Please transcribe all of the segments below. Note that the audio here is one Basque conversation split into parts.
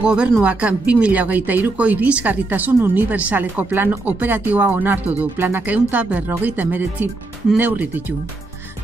gobernuak 2008ko irizgarritasun unibersaleko plan operatiboa onartu du. Planak eunta berrogeita emeretzi neurri ditu.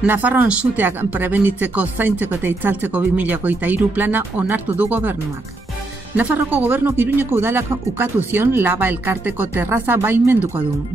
Nafarroan zuteak prebenitzeko zaintzeko eta itzaltzeko 2008 plana onartu du gobernuak. Nafarroko gobernu iruñeko udalak ukatu zion laba elkarteko terraza baimenduko du.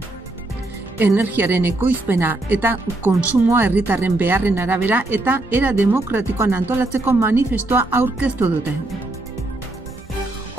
Energiaren ekoizpena eta konsumoa herritarren beharren arabera eta era demokratikoan antolatzeko manifestoa aurkeztu dute.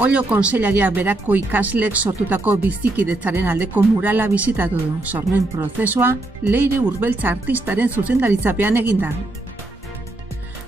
Olo konsellaria berako ikaslek sortutako bizikidetzaren aldeko murala bizitatu du. Sormen prozesua leire urbeltza artistaren zuzendaritzapean eginda.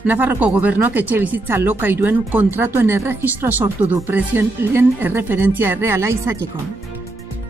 Nafarroko gobernuak etxe bizitza loka iruen kontratuen erregistroa sortu du prezioen lehen erreferentzia erreala izateko.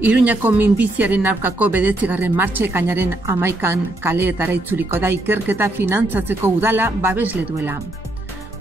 Iruñako minbiziaren aurkako bedetzigarren martxe kainaren amaikan kaleetara itzuriko da ikerketa finantzatzeko udala babesle duela.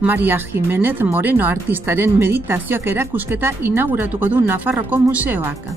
Maria Jimenez Moreno artistaren meditazioak erakusketa inauguratuko du Nafarroko museoak.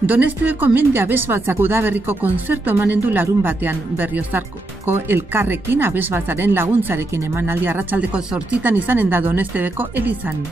Donestebeko mende abesbatzak udaberriko konzertu emanen du larun batean, berriozarko elkarrekin abesbatzaren laguntzarekin emanaldi arratsaldeko zortzitan izanen da Donestebeko elizan.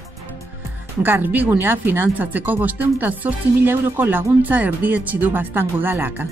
Garbigunea finantzatzeko bosteunta zortzi mila euroko laguntza erdietzi du baztango dalaka.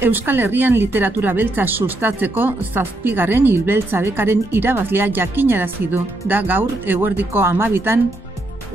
Euskal Herrian literatura beltza sustatzeko zazpigarren hilbeltza bekaren irabazlea jakinarazi du da gaur eguerdiko amabitan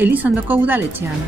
Elizondoko udaletxean.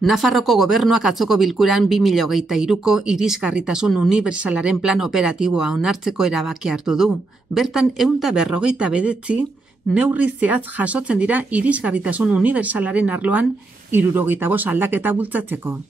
Nafarroko gobernuak atzoko bilkuran 2008ko irisgarritasun unibersalaren plan operatiboa onartzeko erabaki hartu du. Bertan eunta berrogeita bedetzi, neurri zehatz jasotzen dira irisgarritasun unibersalaren arloan irurogeita bos aldaketa bultzatzeko.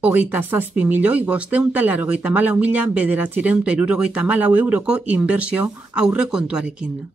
Hogeita zazpi milioi bosteun talaro geita malau mila bederatzireun terurogeita malau euroko inbersio aurrekontuarekin.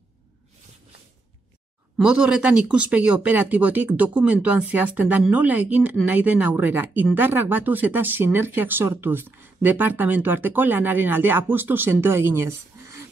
Modu horretan ikuspegi operatibotik dokumentuan zehazten da nola egin nahi den aurrera, indarrak batuz eta sinergiak sortuz, departamentu arteko lanaren alde apustu sendo eginez.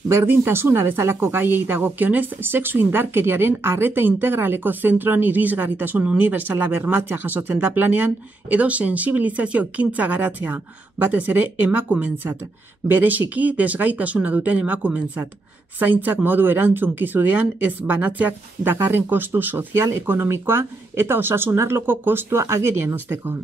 Berdintasuna bezalako gaiei dagokionez, sexu indarkeriaren arreta integraleko zentroan irisgarritasun unibertsala bermatzea jasotzen da planean, edo sensibilizazio kintza garatzea, batez ere emakumentzat, berexiki desgaitasuna duten emakumentzat. Zaintzak modu erantzunkizudean ez banatzeak dakarren kostu sozial, ekonomikoa eta osasunarloko kostua agerian usteko.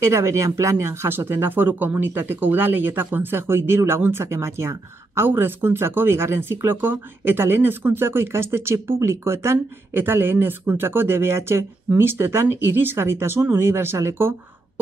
Era berean planean jasoten da foru komunitateko udalei eta konzejoi diru laguntzak ematea, aurre hezkuntzako bigarren zikloko eta lehen hezkuntzako ikastetxe publikoetan eta lehen hezkuntzako DBH mistetan irisgarritasun unibersaleko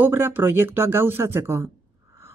obra proiektua gauzatzeko.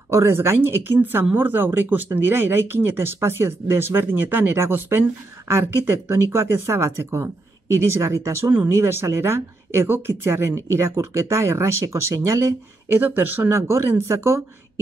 Horrez gain, ekintza mordo aurrikusten dira eraikin eta espazio desberdinetan eragozpen arkitektonikoak ezabatzeko irisgarritasun unibersalera egokitzearen irakurketa erraxeko seinale edo persona gorrentzako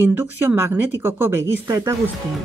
indukzio magnetikoko begizta eta guztien.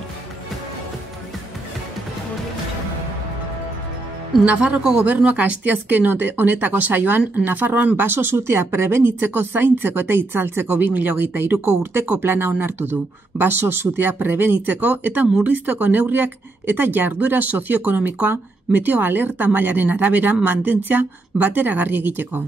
Nafarroko gobernuak astiazken honetako saioan, Nafarroan baso zutea prebenitzeko zaintzeko eta itzaltzeko 2008 iruko urteko plana onartu du. Baso zutea prebenitzeko eta murrizteko neurriak eta jarduera sozioekonomikoa meteo alerta mailaren arabera mantentzea bateragarri egiteko.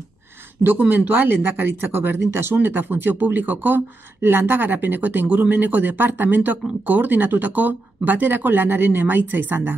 Dokumentua lendakaritzako berdintasun eta funtzio publikoko landagarapeneko eta ingurumeneko departamentoak koordinatutako baterako lanaren emaitza izan da.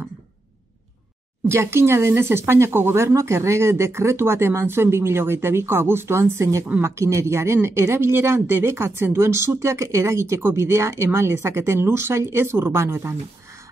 Jakina denez Espainiako gobernuak errege dekretu bat eman zuen 2008ko abuztuan zeinek makineriaren erabilera debekatzen duen zuteak eragiteko bidea eman lezaketen lursail ez urbanoetan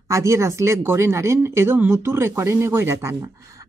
adierazle gorenaren edo muturrekoaren egoeratan.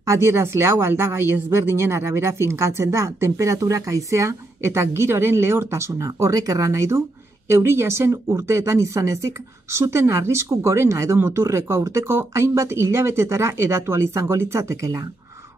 Adierazle hau aldagai ezberdinen arabera finkatzen da, temperaturak aizea eta giroren lehortasuna. Horrek erran nahi du, eurila zen urteetan izan ezik, zuten arrisku gorena edo muturreko urteko hainbat hilabetetara edatu izango litzatekela.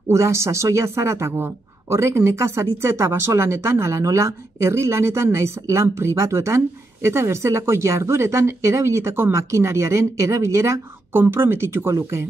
Uda sasoia zaratago, horrek nekazaritza eta basolanetan ala nola herri lanetan naiz lan pribatuetan eta berzelako jarduretan erabilitako makinariaren erabilera konprometituko luke.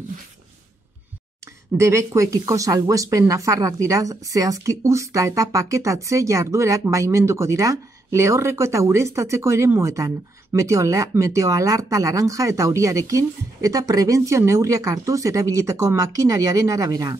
Debekuekiko salbuespen nafarrak dira zehazki usta eta paketatze jarduerak baimenduko dira lehorreko eta ureztatzeko ere muetan, meteoalarta laranja eta uriarekin eta prebentzio neurriak hartuz erabilitako makinariaren arabera.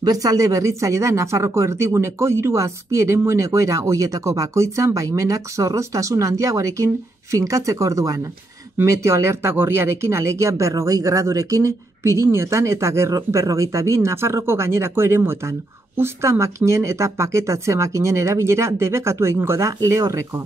Bertzalde berritzaile da Nafarroko erdiguneko hiru azpi eremuen egoera hoietako bakoitzan baimenak zorroztasun handiagoarekin finkatzeko orduan. Meteo alerta gorriarekin alegia berrogei gradurekin Pirinioetan eta berrogeita bi Nafarroko gainerako eremuetan. Usta makinen eta paketatze makinen erabilera debekatu egingo da lehorreko.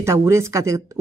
Eta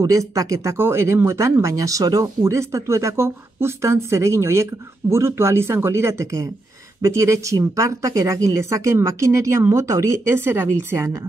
ureztaketako eremuetan, baina soro ureztatuetako ustan zeregin hoiek burutu izango lirateke. Beti ere txinpartak eragin lezaken makineria mota hori ez erabiltzean.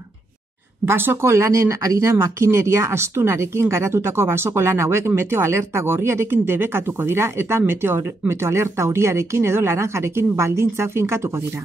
Basoko lanen arira makineria astunarekin garatutako basoko lan hauek meteo alerta gorriarekin debekatuko dira eta meteo, meteo alerta horiarekin edo laranjarekin baldintzak finkatuko dira.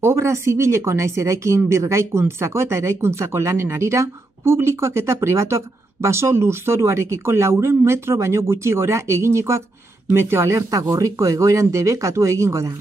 Obra zibileko naiz eraikin birgaikuntzako eta eraikuntzako lanen arira, publikoak eta pribatuak baso lurzoruarekiko lauren metro baino gutxi gora eginikoak meteo alerta gorriko egoeran debekatu egingo da.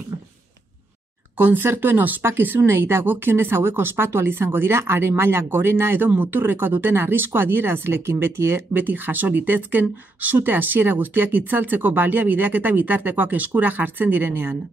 Konzertuen ospakizunei dagokionez hauek ospatu izango dira are maila gorena edo muturreko duten arriskoa dierazlekin beti, beti jaso litezken zute hasiera guztiak itzaltzeko baliabideak eta bitartekoak eskura jartzen direnean.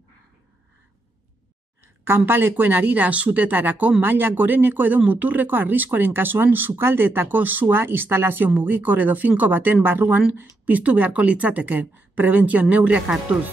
Kanpalekoen arira zutetarako maila goreneko edo muturreko arriskoaren kasuan sukaldeetako sua instalazio mugikor edo finko baten barruan piztu beharko litzateke, prebentzio neurriak hartuz.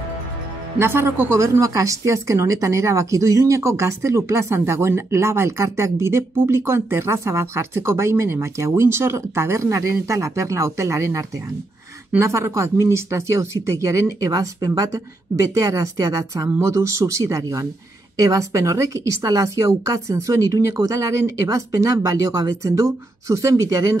Nafarroko gobernuak asteazken honetan erabaki du Iruñeko Gaztelu plazan dagoen laba elkarteak bide publikoan terraza bat jartzeko baimen ematea Windsor tabernaren eta La Perla hotelaren artean. Nafarroko administrazio auzitegiaren ebazpen bat betearaztea datzan modu subsidarioan. Ebazpen horrek instalazioa ukatzen zuen Iruñeko udalaren ebazpena baliogabetzen du zuzenbidearen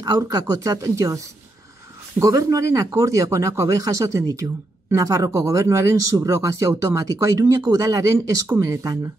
aurkakotzat joz. Gobernuaren akordioak onako abe jasotzen ditu. Nafarroko gobernuaren subrogazio automatikoa iruñeko udalaren eskumenetan.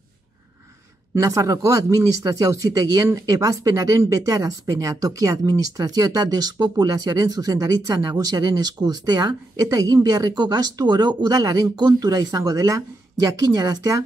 Nafarroko administrazio auzitegien ebazpenaren betearazpenea toki administrazio eta despopulazioaren zuzendaritza nagusiaren esku ustea eta egin beharreko gastu oro udalaren kontura izango dela jakinaraztea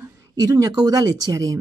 iruñako udaletxeari.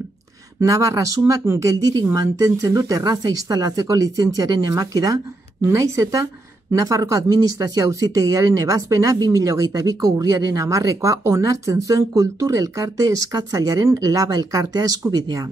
Navarra sumak geldirik mantentzen dut erraza instalatzeko lizentziaren emakida, naiz eta Nafarroko administrazio auzitegiaren ebazpena 2022ko urriaren amarrekoa onartzen zuen kultur elkarte eskatzailearen laba elkartea eskubidea.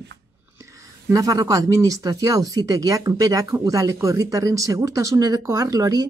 Nafarroko administrazio auzitegiak berak udaleko herritarren segurtasunereko arloari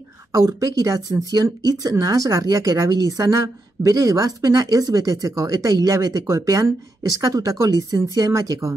aurpegiratzen zion hitz nahasgarriak erabili izana bere ebazpena ez betetzeko eta hilabeteko epean eskatutako lizentzia emateko.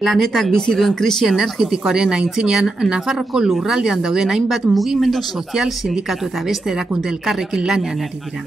Planetak bizi duen krisi energetikoaren aintzinean, Nafarroko lurraldean dauden hainbat mugimendu sozial sindikatu eta beste erakunde elkarrekin lanean ari dira.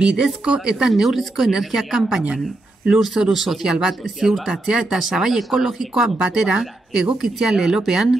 Bidezko eta neurrizko energia kanpainan, lurzoru sozial bat ziurtatzea eta sabai ekologikoa batera egokitzea lelopean,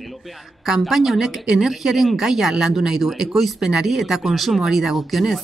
kanpaina honek energiaren gaia landu nahi du ekoizpenari eta konsumoari dagokionez,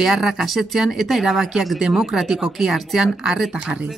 beharrak asetzean eta erabakiak demokratikoki hartzean harreta jarriz.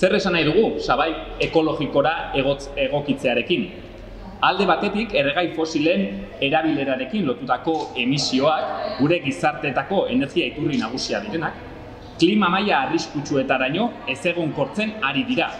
Zer esan nahi dugu, sabai ekologikora egotz, egokitzearekin? Alde batetik, erregai fosilen erabilerarekin lotutako emisioak, gure gizartetako energia iturri nagusia direnak, klima maila arriskutsuetaraino ez egon kortzen ari dira.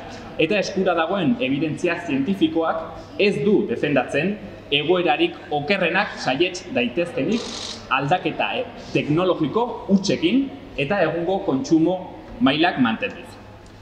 Eta eskura dagoen evidentzia zientifikoak ez du defendatzen egoerarik okerrenak saietz daitezkenik aldaketa eh, teknologiko utxekin eta egungo kontsumo mailak mantenduz.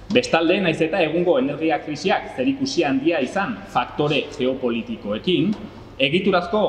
Bestalde, naiz eta egungo energia krisiak zerikusi handia izan faktore geopolitikoekin, egiturazko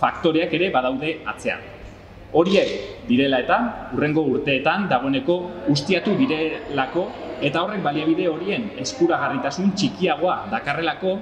faktoreak ere badaude atzean. Horiek direla eta urrengo urteetan dagoeneko ustiatu direlako eta horrek baliabide horien eskuragarritasun txikiagoa dakarrelako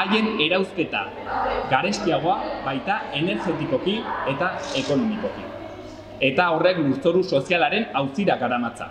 haien erauzketa garestiagoa baita energetikoki eta ekonomikoki. Eta horrek lurzoru sozialaren auzira garamatza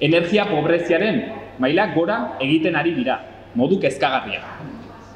energia pobreziaren mailak gora egiten ari dira, modu kezkagarria.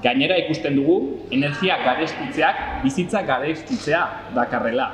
Gainera ikusten dugu, energia garestitzeak bizitza garestitzea dakarrela.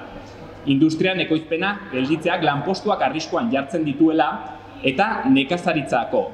Industrian ekoizpena gelditzeak lanpostuak arriskoan jartzen dituela eta nekazaritzako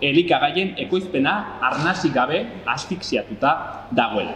elikagaien ekoizpena arnasi gabe asfixiatuta dagoela.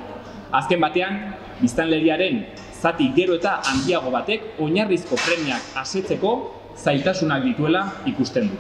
Azken batean, biztanleriaren zati gero eta handiago batek oinarrizko premiak asetzeko zaitasunak dituela ikusten du.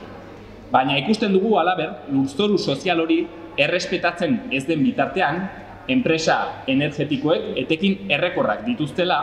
Baina ikusten dugu alaber, lurzoru sozial hori errespetatzen ez den bitartean, enpresa energetikoek etekin errekorrak dituztela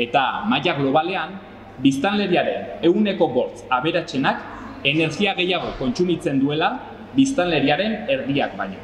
eta maila globalean, biztanleriaren euneko bortz aberatzenak energia gehiago kontsumitzen duela biztanleriaren erdiak baino.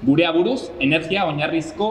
Gure aburuz, energia oinarrizko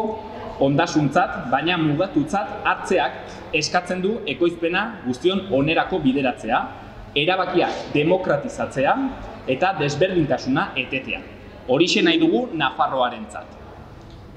ondasuntzat, baina mugatutzat hartzeak eskatzen du ekoizpena guztion onerako bideratzea, erabakiak demokratizatzea eta desberdintasuna etetea. Horixe nahi dugu Nafarroaren zat.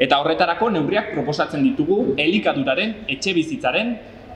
Eta horretarako neurriak proposatzen ditugu elikaduraren, etxe bizitzaren,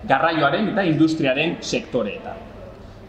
garraioaren eta industriaren sektoreetan.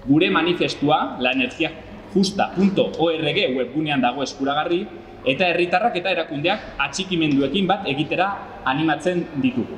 Gure manifestua, la energia justa.org webgunean dago eskuragarri, eta herritarrak eta erakundeak atxikimenduekin bat egitera animatzen ditugu.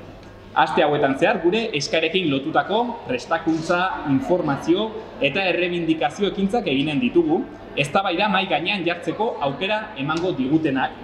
Aste hauetan zehar gure eskarekin lotutako prestakuntza, informazio eta errebindikazio ekintzak eginen ditugu, eztabaida mai gainean jartzeko aukera emango digutenak,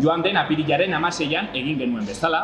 joan den apirilaren amaseian egin genuen bezala,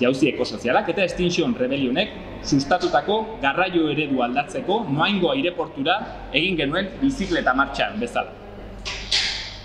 jauzi ekosozialak eta Extinction Rebellionek sustatutako garraio eredu aldatzeko noaingo aireportura egin genuen bizikleta martxan bezala.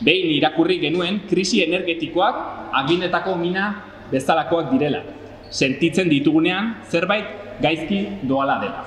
Behin irakurri genuen krisi energetikoak aginetako mina bezalakoak direla. Sentitzen ditugunean zerbait gaizki doala dela.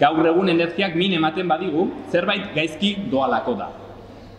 Gaur egun energiak min ematen badigu zerbait gaizki doalako da.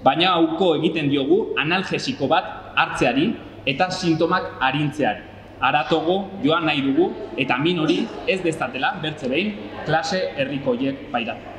Baina hauko egiten diogu analgesiko bat hartzeari eta sintomak arintzeari aratogo joan nahi dugu eta min hori ez dezatela bertze behin klase herrikoiek pairatu.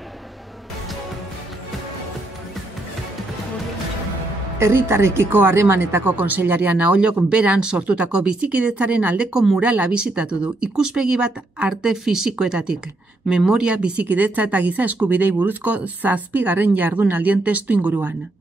Herritarrekiko harremanetako konsellaria Naollok beran sortutako bizikidetzaren aldeko murala bizitatu du ikuspegi bat arte fisikoetatik. Memoria bizikidetza eta giza eskubidei buruzko zazpigarren jardunaldien testu inguruan.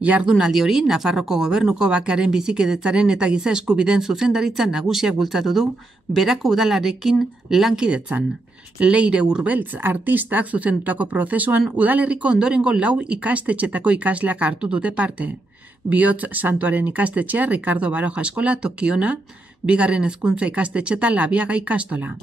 Jardunaldi hori, Nafarroko gobernuko bakearen bizikidetzaren eta giza eskubiden zuzendaritzan nagusiak bultzatu du, berako udalarekin lankidetzan. Leire Urbeltz artistak zuzendutako prozesuan udalerriko ondorengo lau ikastetxetako ikasleak hartu dute parte. Biotz Santuaren ikastetxea Ricardo Baroja Eskola Tokiona, bigarren hezkuntza ikastetxeta Labiaga ikastola.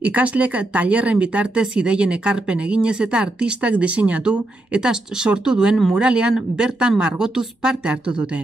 Ikaslek tailerren bitarte zideien ekarpen eginez eta artistak diseinatu eta sortu duen muralean bertan margotuz parte hartu dute.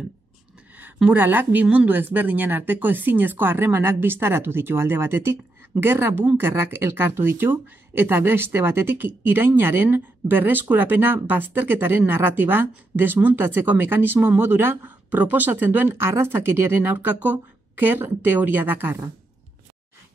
Muralak bi mundu ezberdinen arteko ezinezko harremanak biztaratu ditu alde batetik, gerra bunkerrak elkartu ditu, eta beste batetik irainaren berreskurapena bazterketaren narratiba desmuntatzeko mekanismo modura proposatzen duen arrazakeriaren aurkako ker teoria dakarra.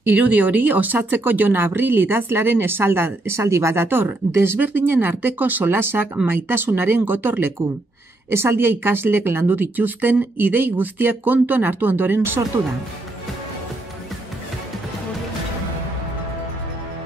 Irudi hori osatzeko Jon Abril idazlaren esalda, esaldi badator, desberdinen arteko solasak maitasunaren gotorleku. Esaldia ikaslek landu dituzten idei guztiak kontuan hartu ondoren sortu da.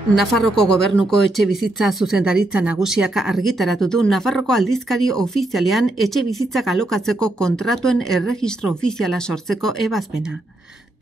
Nafarroko gobernuko etxe bizitza zuzendaritza nagusiak argitaratu du Nafarroko aldizkari ofizialean etxe bizitzak alokatzeko kontratuen erregistro ofiziala sortzeko ebazpena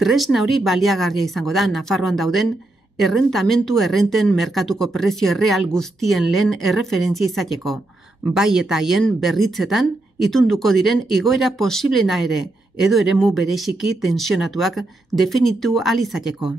tresna hori baliagarria izango da Nafarroan dauden errentamentu errenten merkatuko prezio erreal guztien lehen erreferentzia izateko. Bai eta haien berritzetan itunduko diren igoera posiblena ere edo eremu berexiki tensionatuak definitu alizateko.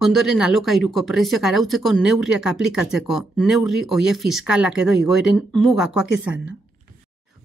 Ondoren alokairuko prezioak arautzeko neurriak aplikatzeko, neurri oie fiskalak edo igoeren mugakoak izan.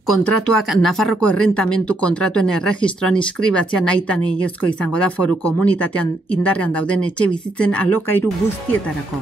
Kontratuak Nafarroko errentamentu kontratuen erregistroan iskribatzea nahitan egiozko izango da foru komunitatean indarrean dauden etxe bizitzen alokairu guztietarako.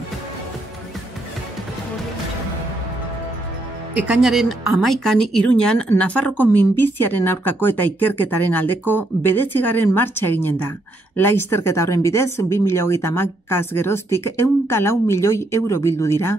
Ekainaren amaikan iruñan Nafarroko minbiziaren aurkako eta ikerketaren aldeko bedetzigaren martxa eginen da. La izterketa horren bidez, 2008 makaz geroztik eun talau milioi euro bildu dira,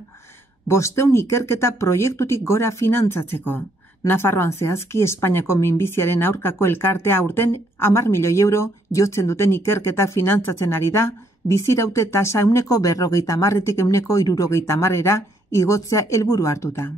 bosteun ikerketa proiektutik gora finantzatzeko. Nafarroan zehazki Espainiako minbiziaren aurkako elkartea urten amar milioi euro jotzen duten ikerketa finantzatzen ari da, biziraute tasa euneko berrogeita marretik euneko irurogeita marrera igotzea helburu hartuta.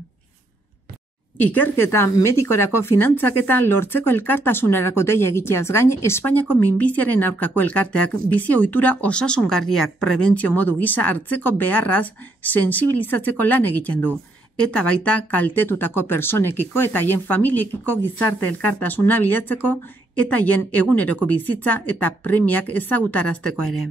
Ikerketa medikorako finantzak eta lortzeko elkartasunerako deia egiteaz gain, Espainiako minbiziaren aurkako elkarteak bizi ohitura osasungarriak prebentzio modu gisa hartzeko beharraz sensibilizatzeko lan egiten du eta baita kaltetutako personekiko eta haien familiekiko gizarte elkartasuna bilatzeko eta haien eguneroko bizitza eta premiak ezagutarazteko ere.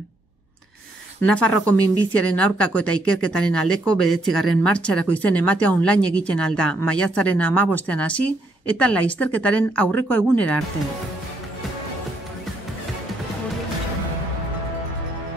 Nafarroko minbiziaren aurkako eta ikerketaren aldeko bedetzigarren martxarako izen ematea online egiten alda, maiatzaren amabostean hasi eta laizterketaren aurreko egunera arte.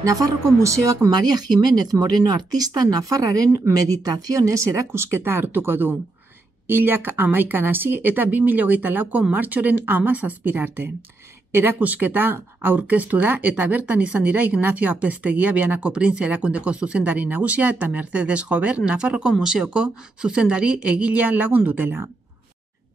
Nafarroko Museoak Maria Jimenez Moreno artista Nafarraren meditazionez erakusketa hartuko du. Ilak amaikan hasi eta 2008 lauko martxoren amazazpirarte. Erakusketa aurkeztu da eta bertan izan dira Ignacio Apestegia Bianako Printzia erakundeko zuzendari nagusia eta Mercedes Jober Nafarroko Museoko zuzendari egila lagundutela.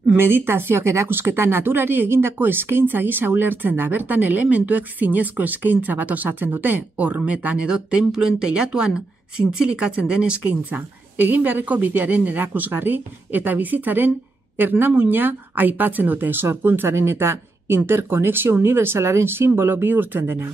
Meditazioak erakusketa naturari egindako eskaintza gisa ulertzen da. Bertan elementuek zinezko eskaintza bat osatzen dute, hormetan edo tenpluen telatuan zintzilikatzen den eskaintza, egin beharreko bidearen erakusgarri eta bizitzaren ernamuina aipatzen dute sorkuntzaren eta interkonexio universalaren simbolo bihurtzen dena.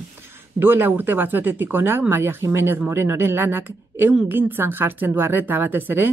Duela urte batzuetetik onak, Maria Jimenez Morenoren lanak eun gintzan jartzen du arreta batez ere,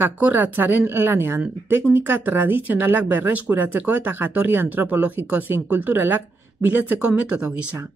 kakorratzaren lanean teknika tradizionalak berreskuratzeko eta jatorri antropologiko zein kulturalak bilatzeko metodo gisa.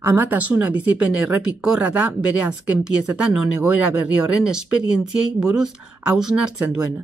Amatasuna bizipen errepikorra da bere azken piezetan non egoera berri horren esperientziei buruz hausnartzen duen.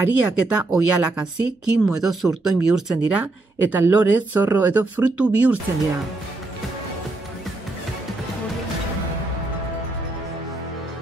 Ariak eta oialak hazi, kimu edo zurtoin bihurtzen dira, eta lore, zorro edo frutu bihurtzen dira.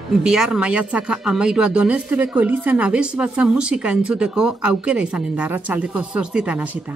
Bihar maiatzaka amairua donestebeko elizan abesbatza musika entzuteko aukera izanen da arratsaldeko zortzitan hasita.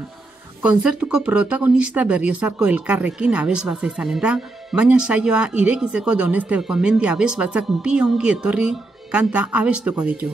Konzertuko protagonista berriozarko elkarrekin abesbatza izanen da, baina saioa irekizeko donestebeko mendi abesbatzak bi ongi etorri kanta abestuko ditu.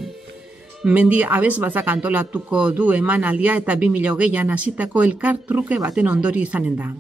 Mendi abesbatzak antolatuko du emanaldia eta 2008an hasitako elkar truke baten ondori izanen da.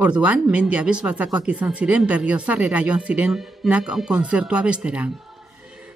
Orduan, mendi abesbatzakoak izan ziren berriozarrera joan ziren nak konzertua bestera.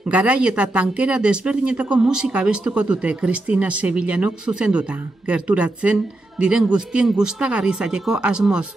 Garai eta tankera desberdinetako musika abestuko dute Kristina Sevillanok zuzenduta. Gerturatzen, diren guztien gustagarri zaileko asmoz,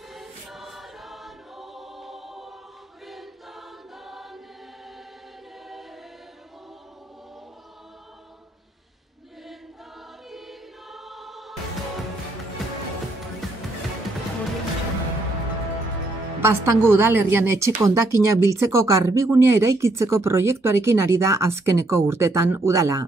Baztango udalerrian etxeko ondakina biltzeko garbigunea eraikitzeko proiektuarekin ari da azkeneko urtetan udala.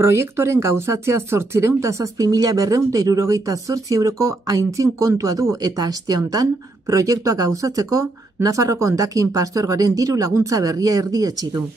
Proiektuaren gauzatzea zortzireun eta zazpi mila berreunte irurogeita zortzi euroko aintzin kontua du eta aste hontan proiektua gauzatzeko Nafarroko ondakin pastorgoaren diru laguntza berria erdietsi du.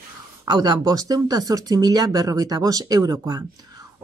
Hau da, bosteunta zortzi mila berrogeita bos eurokoa.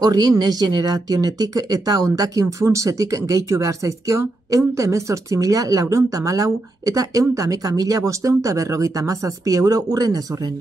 Horri, nes generationetik eta ondakin funtsetik gehitu behar zaizkio, eunta emezortzi mila laureunta malau eta eunta meka mila bosteunta berrogeita mazazpi euro urren ez horren.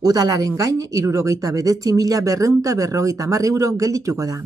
Udalaren gain, irurogeita bedetzi mila berreunta berrogeita mar euro geldituko da.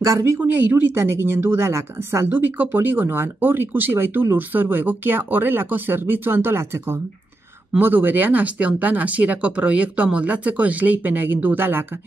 Garbigunea iruritan eginen du udalak, zaldubiko poligonoan hor ikusi baitu lurzoru egokia horrelako zerbitzu antolatzeko. Modu berean, aste hontan hasierako proiektua moldatzeko esleipena egin du udalak,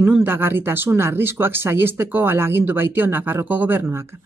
inundagarritasun arriskoak saiesteko alagindu baitio Nafarroko gobernuak.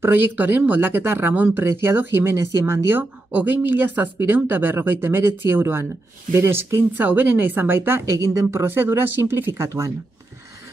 Proiektuaren moldaketa Ramon Preciado Jimenez eman dio, hogei mila zazpireunta berrogeite meretzi euroan, bere eskaintza oberena izan baita egin den prozedura simplifikatuan.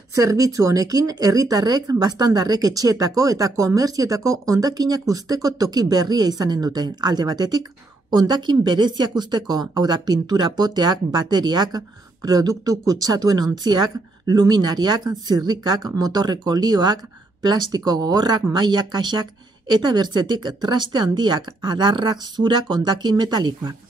Zerbitzu honekin, herritarrek, bastandarrek etxeetako eta komerzietako ondakinak usteko toki berria izanen dute. Alde batetik, ondakin bereziak usteko, hau da pintura poteak, bateriak, produktu kutsatuen ontziak, luminariak, zirrikak, motorreko lioak, plastiko gogorrak, mailak, kaxak, eta bertzetik traste handiak, adarrak, zurak, ondakin metalikoak.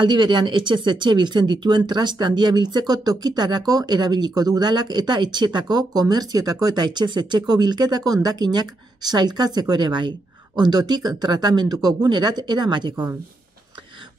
Aldi berean etxe etxe biltzen dituen traste handia biltzeko tokitarako erabiliko dudalak eta etxetako, komerziotako eta etxe etxeko bilketako ondakinak sailkatzeko ere bai. Ondotik tratamentuko gunerat eramateko.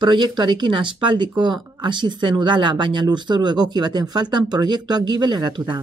Proiektuarekin aspaldiko hasi zen udala, baina lurzoru egoki baten faltan proiektuak gibeleratu da.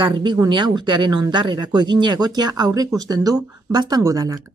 Garbigunea urtearen ondarrerako egina egotia aurre ikusten du bastan udalak.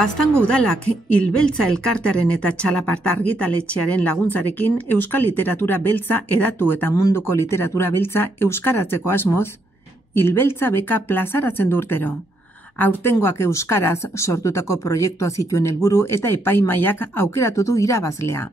Baztango udalak hilbeltza elkartearen eta txalaparta argitaletxearen laguntzarekin euskal literatura beltza edatu eta munduko literatura beltza euskaratzeko asmoz, hilbeltza beka plazaratzen du urtero aurtengoak euskaraz sortutako proiektua zituen helburu eta epaimaiak aukeratu du irabazlea.